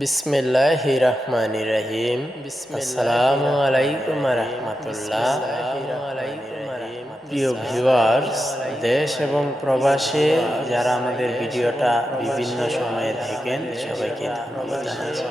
বিসমিল্লাহ রহমান রহিম আসসালামু আলাইকুম রহমতুল্লাহ প্রিয় ভিউয়ার্স, দেশ এবং প্রবাসে যারা আমাদের ভিডিওটা বিভিন্ন সময়ে দেখেন, সবাইকে ধন্যবাদ জানাচ্ছি।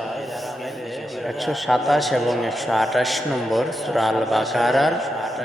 একশো সাতাশ এবং একশো আঠাশ নম্বর সুরাল বাকারার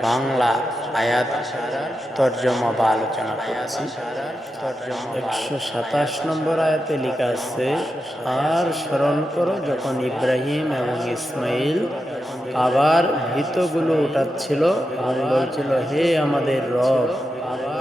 বাংলা আয়াত তর্জমা বা আলোচনা করছি। একশো সাতাশ নম্বর আয়াতে লেখা আছে, আর স্মরণ করো যখন ইব্রাহিম এবং ইসমাইল আবার ভীতগুলো উঠাচ্ছিল এবং বলছিল হে আমাদের রব,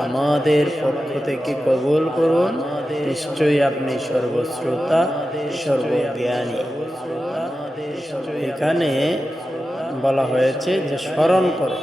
আমাদের পক্ষ থেকে কবুল করুন। নিশ্চয়ই আপনি সর্বশ্রোতা, সর্বজ্ঞানী। এখানে বলা হয়েছে যে, স্মরণ করো।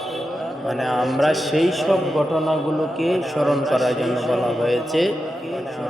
মানে আমরা সেই সব ঘটনাগুলোকে স্মরণ করার জন্য বলা হয়েছে।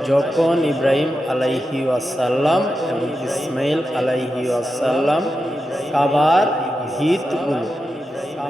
যখন ইব্রাহিম আলাইহি আসাল্লাম এবং ইসমাইল আলাইহি আসাল্লাম কাবার ভিতগুলো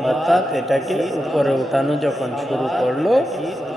অর্থাৎ এটাকে উপরে উঠানো যখন শুরু করল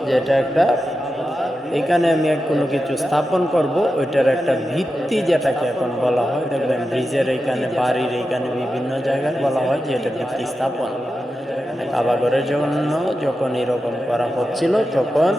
যেটা একটা, এখানে আমি কোনো কিছু স্থাপন করব, ওইটার একটা ভিত্তি যেটাকে এখন বলা হয়, দেখবেন ব্রিজের এইখানে বাড়ির এইখানে বিভিন্ন জায়গায় বলা হয় যে এটা ভিত্তি স্থাপন। কাবাগরের জন্য যখন এরকম করা হচ্ছিল, তখন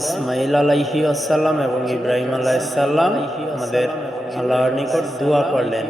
ইসমাইল আলাইহি আসাল্লাম এবং ইব্রাহিম আলাইসাল্লাম আমাদের আল্লাহর নিকট দোয়া করলেন,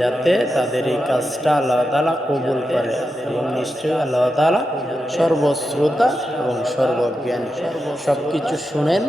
যাতে তাদের এই কাজটা আল্লাহ তালা কবুল করে এবং নিশ্চয়ই আল্লাহ তালা সর্বশ্রোতা এবং সর্বজ্ঞানী। সব কিছু শুনেন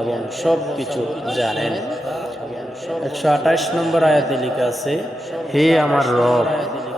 এবং সব কিছু জানেন। একশো আঠাশ নম্বর আয়াতে লিখা আছে, হে আমার রব,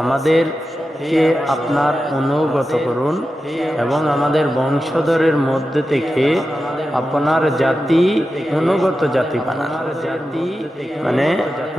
আমাদের কে আপনার অনুগত করুন এবং আমাদের বংশধরের মধ্যে থেকে আপনার জাতি অনুগত জাতি বানান। মানে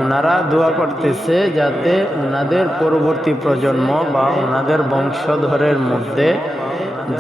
ওনারা দোয়া করতেছে যাতে ওনাদের পরবর্তী প্রজন্ম বা ওনাদের বংশধরের মধ্যে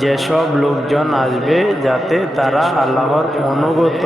যেসব লোকজন আসবে যাতে তারা আল্লাহর অনুগত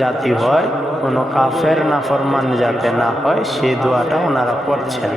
জাতি হয়, কোনো কাফের নাফরমান যাতে না হয় সেই দোয়াটা ওনারা করছেন।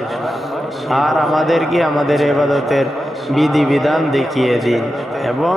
আর আমাদেরকে আমাদের এবাদতের বিধিবিধান দেখিয়ে দিন এবং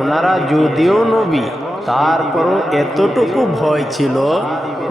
ওনারা যদিও নবী তারপরও এতটুকু ভয় ছিল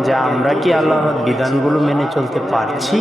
যে আমরা কি আল্লাহর বিধানগুলো মেনে চলতে পারছি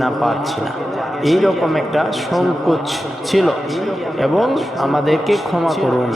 না পারছি না। এই রকম একটা সংকোচ ছিল এবং আমাদেরকে ক্ষমা করুন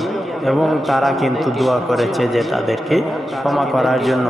এবং তারা কিন্তু দোয়া করেছে যে তাদেরকে ক্ষমা করার জন্য।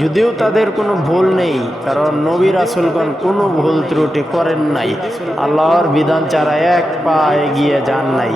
যদিও তাদের কোনো ভুল নেই, কারণ নবীর আসলগণ কোনো ভুল ত্রুটি করেন নাই। আল্লাহর বিধান ছাড়া এক পা এগিয়ে যান নাই।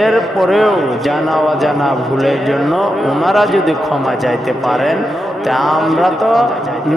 এরপরেও জানা অজানা ভুলের জন্য ওনারা যদি ক্ষমা চাইতে পারেন, তা আমরা তো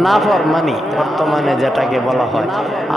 না ফরমানি বর্তমানে যেটাকে বলা হয়,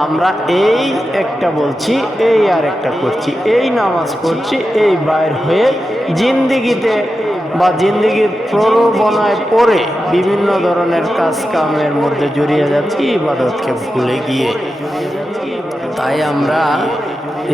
আমরা এই একটা বলছি, এই আর একটা করছি, এই নামাজ পড়ছি, এই বাইর হয়ে জিন্দিগিতে বা জিন্দিগির প্রলোভনায় পড়ে বিভিন্ন ধরনের কাজ কামের মধ্যে জড়িয়ে যাচ্ছি, ইবাদতকে ভুলে গিয়ে। তাই আমরা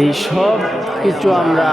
এই সব কিছু আমরা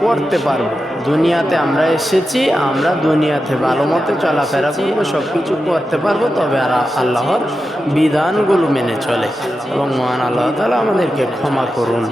করতে পারব। দুনিয়াতে আমরা এসেছি, আমরা দুনিয়াতে ভালো মতো চলাফেরা করব সব কিছু করতে পারব, তবে আর আল্লাহর বিধানগুলো মেনে চলে। এবং মহান আল্লাহ তালা আমাদেরকে ক্ষমা করুন।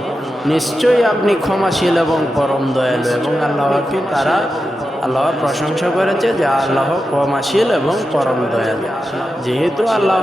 নিশ্চয়ই আপনি ক্ষমাশীল এবং পরম দয়ালু, এবং আল্লাহকে তারা আল্লাহর প্রশংসা করেছে যে আল্লাহ ক্ষমাশীল এবং পরম দয়ালু। যেহেতু আল্লাহ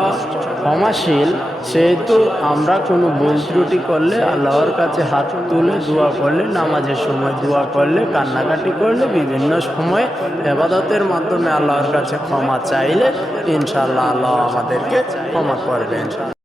ক্ষমাশীল, সেহেতু আমরা কোনো ভুল ত্রুটি করলে আল্লাহর কাছে হাত তুলে দোয়া করলে, নামাজের সময় দোয়া করলে, কান্নাকাটি করলে, বিভিন্ন সময় এবাদতের মাধ্যমে আল্লাহর কাছে ক্ষমা চাইলে ইনশাল্লাহ আল্লাহ আমাদেরকে ক্ষমা করবেন।